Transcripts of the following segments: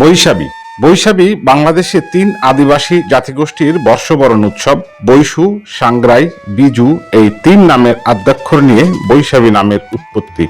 বৈশাখী বৈশাখী বাংলাদেশে তিন আদিবাসী জাতিগোষ্ঠীর বর্ষবরণ উৎসব। বৈশু, সাংগ্রাই, বিজু এই তিন নামের আদ্যাক্ষর নিয়ে বৈশাখী নামের উৎপত্তি।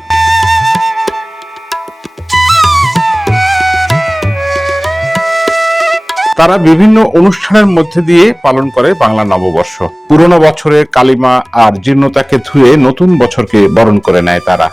তারা বিভিন্ন অনুষ্ঠানের মধ্যে দিয়ে পালন করে বাংলা নববর্ষ। পুরনো বছরের কালিমা আর জীর্ণতাকে ধুয়ে নতুন বছরকে বরণ করে নেয় তারা।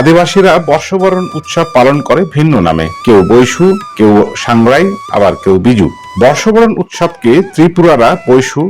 আদিবাসীরা বর্ষবরণ উৎসব পালন করে ভিন্ন নামে। কেউ বৈশু, কেউ সাংরাই, আবার কেউ বিজু। বর্ষবরণ উৎসবকে ত্রিপুরারা বৈশু,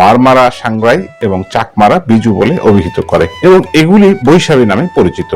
মারমারা সাংরাই এবং চাকমারা বিজু বলে অভিহিত করে এবং এগুলি বৈশাখী নামে পরিচিত।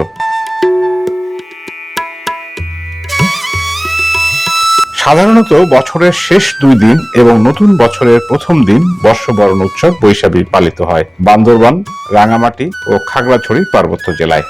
সাধারণত বছরের শেষ দুই দিন এবং নতুন বছরের প্রথম দিন বর্ষবরণ উৎসব বৈশাখী পালিত হয়। বান্দরবান, রাঙামাটি ও খাগড়াছড়ি পার্বত্য জেলায়।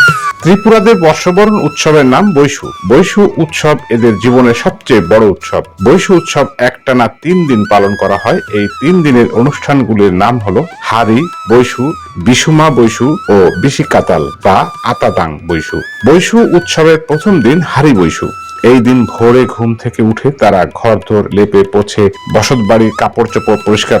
ত্রিপুরাদের বর্ষবরণ উৎসবের নাম বৈশু। বৈশু উৎসব এদের জীবনের সবচেয়ে বড় উৎসব। বৈশু উৎসব একটানা তিন দিন পালন করা হয়। এই তিন দিনের অনুষ্ঠানগুলির নাম হলো হারি, বৈশু বিশুমা বৈশু ও বিশিকাতাল বা আতাদাং বৈশু। বৈশু উৎসবের প্রথম দিন হারি বৈশু। এই দিন ভোরে ঘুম থেকে উঠে তারা ঘর ধর লেপে পোছে বসত বাড়ির কাপড় চোপড় পরিষ্কার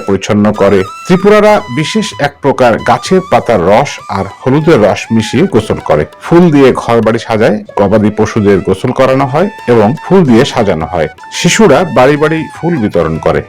পরিচ্ছন্ন করে। ত্রিপুরারা বিশেষ এক প্রকার গাছের পাতার রস আর হলুদের রস মিশিয়ে গোসল করে। ফুল দিয়ে ঘর বাড়ি সাজায়, গবাদি পশুদের গোসল করানো হয় এবং ফুল দিয়ে সাজানো হয়। শিশুরা বাড়ি বাড়ি ফুল বিতরণ করে।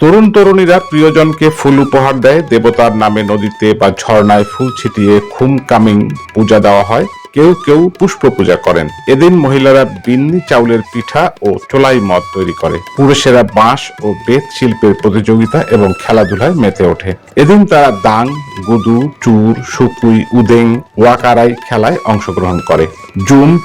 তরুণ তরুণীরা প্রিয়জনকে ফুল উপহার দেয়। দেবতার নামে নদীতে বা ঝর্ণায় ফুল ছিটিয়ে খুম কামিং পূজা দেওয়া হয়। কেউ কেউ পুষ্প পূজা করেন। এদিন মহিলারা বিন্নি চাউলের পিঠা ও চোলাই মদ তৈরি করে। পুরুষেরা বাঁশ ও বেত শিল্পের প্রতিযোগিতা এবং খেলাধুলায় মেতে ওঠে। এদিন তারা দাং, গুদু, চুর সুকুই উদেং, ওয়াকারাই খেলায় অংশগ্রহণ করে। জুম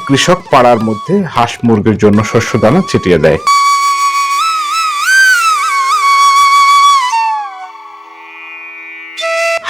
কৃষক পাড়ার মধ্যে হাঁস মুরগির জন্য শস্যদানা ছিটিয়ে দেয়।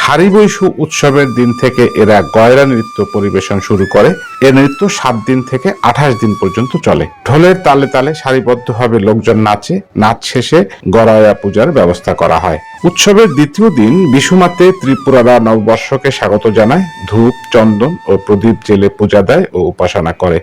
হারিবৈশু উৎসবের দিন থেকে এরা গয়রা নৃত্য পরিবেশন শুরু করে। এ নৃত্য সাত দিন থেকে আঠাশ দিন পর্যন্ত চলে। ঢোলের তালে তালে সারিবদ্ধভাবে লোকজন নাচে। নাচ শেষে গড়ায়া পূজার ব্যবস্থা করা হয়। উৎসবের দ্বিতীয় দিন বিশুমাতে ত্রিপুরারা নববর্ষকে স্বাগত জানায়। ধূপ, চন্দন ও প্রদীপ জেলে পূজা দেয় ও উপাসনা করে।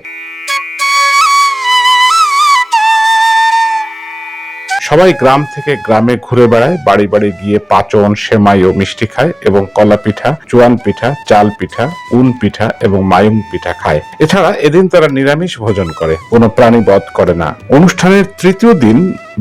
সবাই গ্রাম থেকে গ্রামে ঘুরে বেড়ায়, বাড়ি বাড়ি গিয়ে পাচন, সেমাই ও মিষ্টি খায় এবং কলা পিঠা চুয়ান পিঠা, চাল পিঠা, উন পিঠা এবং মায়ুং পিঠা খায়। এছাড়া এদিন তারা নিরামিষ ভোজন করে, কোনো প্রাণী বধ করে না। অনুষ্ঠানের তৃতীয় দিন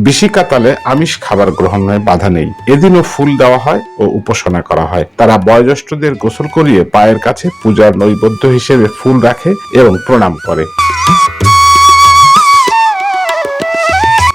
বিশিকাতালে আমিষ খাবার গ্রহণে বাধা নেই। এদিনও ফুল দেওয়া হয় ও উপাসনা করা হয়। তারা বয়োজ্যেষ্ঠদের গোসল করিয়ে পায়ের কাছে পূজার নৈবেদ্য হিসেবে ফুল রাখে এবং প্রণাম করে।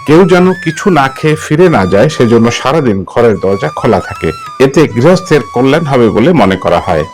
কেউ যেন কিছু না খেয়ে ফিরে না যায়, সেজন্য সারাদিন ঘরের দরজা খোলা থাকে। এতে গৃহস্থের কল্যাণ হবে বলে মনে করা হয়।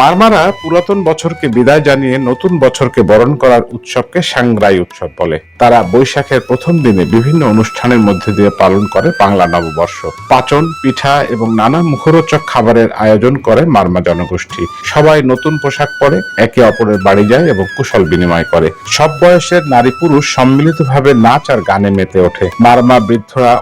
মারমারা পুরাতন বছরকে বিদায় জানিয়ে নতুন বছরকে বরণ করার উৎসবকে সাংগ্রাই উৎসব বলে। তারা বৈশাখের প্রথম দিনে বিভিন্ন অনুষ্ঠানের মধ্যে দিয়ে পালন করে বাংলা নববর্ষ। পাচন, পিঠা এবং নানা মুখরোচক খাবারের আয়োজন করে মারমা জনগোষ্ঠী। সবাই নতুন পোশাক পরে একে অপরের বাড়ি যায় এবং কুশল বিনিময় করে। সব বয়সের নারী পুরুষ সম্মিলিতভাবে নাচ আর গানে মেতে ওঠে। মারমা বৃদ্ধরা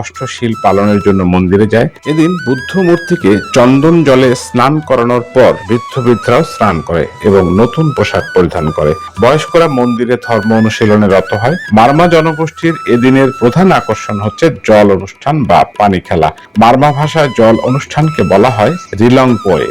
অষ্টশীল পালনের জন্য মন্দিরে যায়। এদিন বুদ্ধ মূর্তিকে চন্দন জলে স্নান করানোর পর বৃদ্ধ বৃদ্ধরাও স্নান করে এবং নতুন পোশাক পরিধান করে। বয়স্করা মন্দিরে ধর্ম অনুশীলনে রত হয়। মার্মা জনগোষ্ঠীর এদিনের প্রধান আকর্ষণ হচ্ছে জল অনুষ্ঠান বা পানি খেলা। মার্মা ভাষায় জল অনুষ্ঠানকে বলা হয় রিলং পোয়ে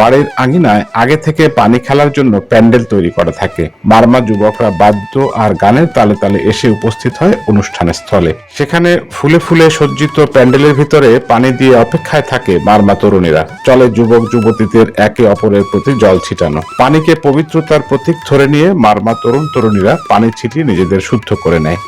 বাড়ির আঙিনায় আগে থেকে পানি খেলার জন্য প্যান্ডেল তৈরি করা থাকে। মারমা যুবকরা বাদ্য আর গানের তালে তালে এসে উপস্থিত হয় অনুষ্ঠানের স্থলে। সেখানে ফুলে ফুলে সজ্জিত প্যান্ডেলের ভিতরে পানি দিয়ে অপেক্ষায় থাকে মারমা তরুণীরা। চলে যুবক যুবতীদের একে অপরের প্রতি জল ছিটানো। পানিকে পবিত্রতার প্রতীক ধরে নিয়ে মারমা তরুণ তরুণীরা পানি ছিটিয়ে নিজেদের শুদ্ধ করে নেয়।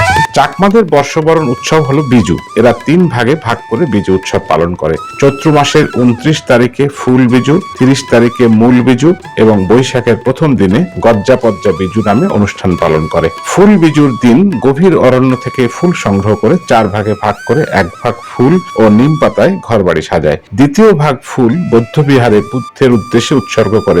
চাকমাদের বর্ষবরণ উৎসব হলো বিজু। এরা তিন ভাগে ভাগ করে বিজু উৎসব পালন করে। চৈত্র মাসের উনত্রিশ তারিখে ফুল বিজু, তিরিশ তারিখে মূল বিজু এবং বৈশাখের প্রথম দিনে গজ্জাপজ্জা বিজু নামে অনুষ্ঠান পালন করে। ফুল বিজুর দিন গভীর অরণ্য থেকে ফুল সংগ্রহ করে চার ভাগে ভাগ করে এক ভাগ ফুল ও নিম পাতায় ঘরবাড়ি সাজায়। দ্বিতীয় ভাগ ফুল বৌদ্ধবিহারে বুদ্ধের উদ্দেশ্যে উৎসর্গ করে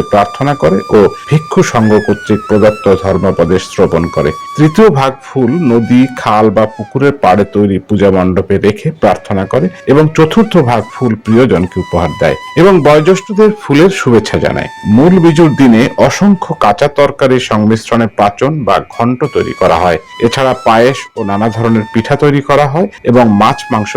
প্রার্থনা করে ও ভিক্ষু সংঘ কর্তৃক প্রদত্ত ধর্মপদেশ শ্রবণ করে। তৃতীয় ভাগ ফুল নদী, খাল বা পুকুরের পাড়ে তৈরি পূজা মণ্ডপে রেখে প্রার্থনা করে এবং চতুর্থ ভাগ ফুল প্রিয়জনকে উপহার দেয় এবং বয়োজ্যেষ্ঠদের ফুলের শুভেচ্ছা জানায়। মূল বিজুর দিনে অসংখ্য কাঁচা তরকারির সংমিশ্রণে পাচন বা ঘন্ট তৈরি করা হয়। এছাড়া পায়েস ও নানা ধরনের পিঠা তৈরি করা হয় এবং মাছ মাংস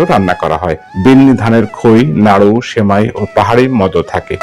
রান্না করা হয়। বিন্নি ধানের খই, নাড়ু, সেমাই ও পাহাড়ি মদও থাকে।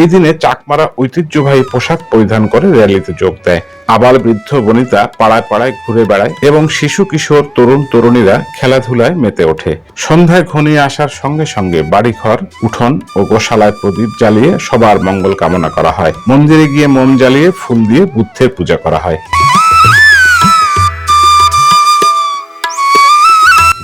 এই দিনে চাকমারা ঐতিহ্যবাহী পোশাক পরিধান করে র্যালিতে যোগ দেয়। আবার বৃদ্ধ বনিতা পাড়ায় পাড়ায় ঘুরে বেড়ায় এবং শিশু, কিশোর, তরুণ, তরুণীরা খেলাধুলায় মেতে ওঠে। সন্ধ্যায় ঘনিয়ে আসার সঙ্গে সঙ্গে বাড়িঘর, উঠোন ও গোশালায় প্রদীপ জ্বালিয়ে সবার মঙ্গল কামনা করা হয়। মন্দিরে গিয়ে মোম জ্বালিয়ে ফুল দিয়ে বুদ্ধের পূজা করা হয়।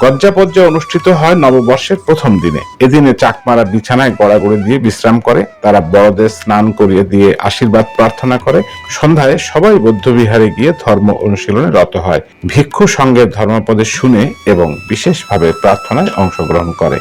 গজ্জাপজ্জা অনুষ্ঠিত হয় নববর্ষের প্রথম দিনে। এদিনে চাকমারা বিছানায় গড়াগড়ি দিয়ে বিশ্রাম করে। তারা বড়দের স্নান করিয়ে দিয়ে আশীর্বাদ প্রার্থনা করে। সন্ধ্যায় সবাই বৌদ্ধবিহারে গিয়ে ধর্ম অনুশীলনে রত হয়। ভিক্ষু সঙ্গে ধর্মপদে শুনে এবং বিশেষভাবে প্রার্থনায় অংশগ্রহণ করে।